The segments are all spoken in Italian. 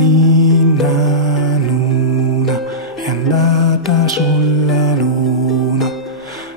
Nina Nuna è andata sulla luna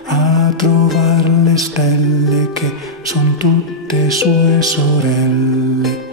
a trovare le stelle che sono tutte sue sorelle.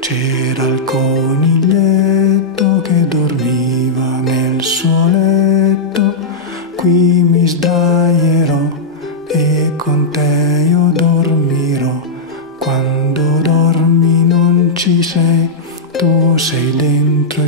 C'era il coniglietto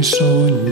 说你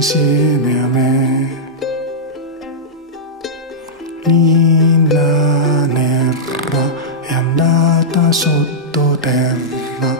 insieme a me. Nina Nerra è andata sottoterra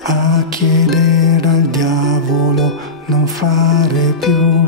a chiedere al diavolo non fare più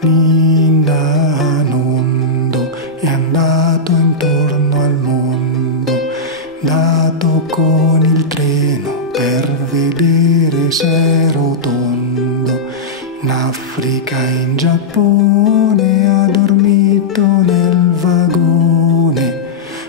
Ninna Nondo è andato intorno al mondo, dato con il treno per vedere se è rotondo. In Africa, in Giappone ha dormito nel vagone,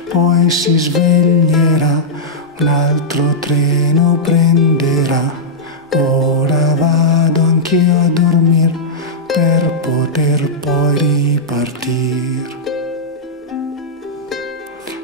poi si sveglierà, un altro treno prenderà. Ora vado anch'io a dormire per poter poi ripartire.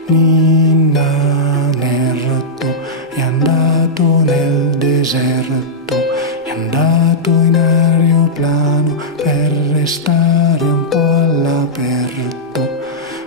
Ninna Nerto è andato nel deserto, è andato in aeroplano per restare un po' all'aperto.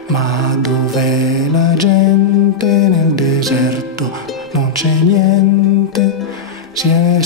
Ma dov'è la gente nel deserto?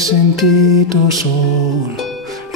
Sentito solo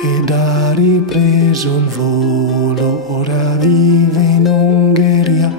ed ha ripreso il volo. Ora vive in Ungheria,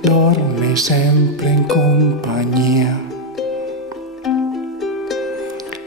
dorme sempre in compagnia.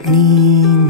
Ninanello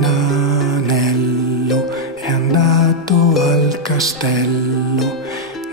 è andato al castello,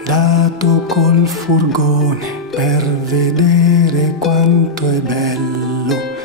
dato col furgone per vedere quanto è bello,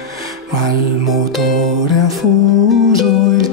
ma il motore ha fuso, il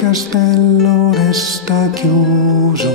castello resta chiuso,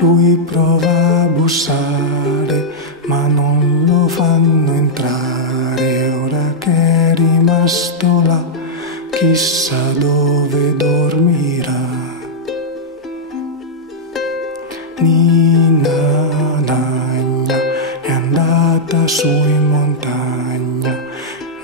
lui prova a bussare, ma non lo fanno entrare, ora che è rimasto là chissà dove dormirà. Nina Nagna è andata su in montagna,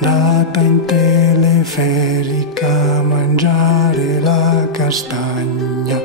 andata in teleferica castagna.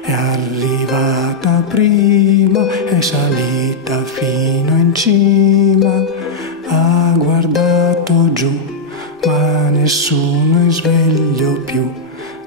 È arrivata prima, è salita fino in cima, ha guardato giù ma nessuno è sveglio più.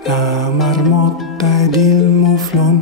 La marmotta ed il muflon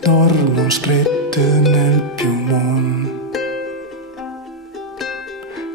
dormono strette nel piumon.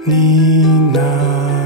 Nina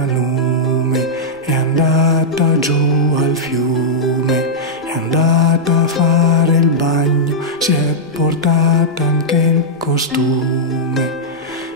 costume.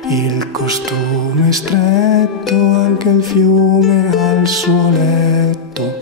Il costume stretto, anche il fiume al suo letto,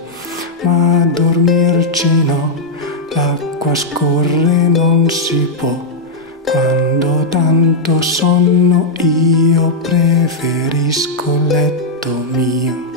ma dormirci no, l'acqua scorre non si può. Quando tanto sonno io preferisco il letto mio.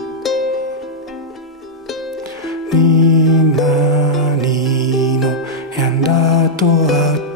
Nina Nino è andato a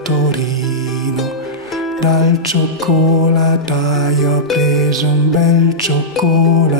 al cioccolataio ha preso un bel cioccolatino,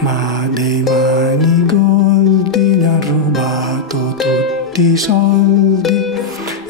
ma dei mani manigoldi gli ha rubato tutti i soldi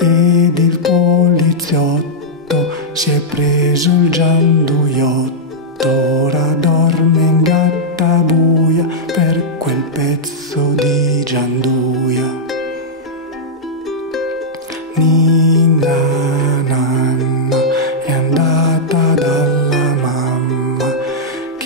ed il poliziotto si è preso il gianduiotto, ora dorme in gattabuia per quel pezzo di gianduia.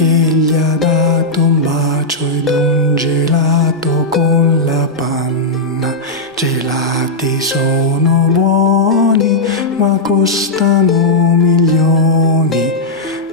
Che gli ha dato un bacio ed un gelato con la panna. Gelati sono buoni ma costano milioni,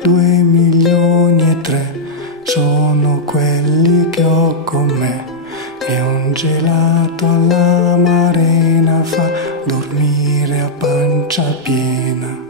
due milioni e tre sono quelli che ho con me e un gelato alla marena fa dormire a pancia piena.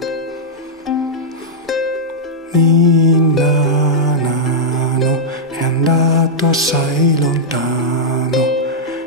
Ninanano andato assai lontano,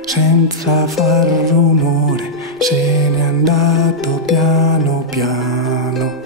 senza far rumore, se n'è andato piano piano.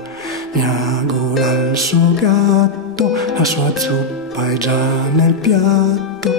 Miagola il suo gatto, la sua zuppa è già nel piatto,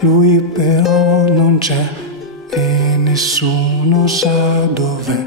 lui però non c'è e nessuno sa dov'è.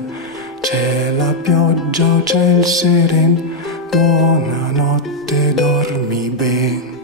C'è la pioggia o c'è il seren, buonanotte, dormi bene.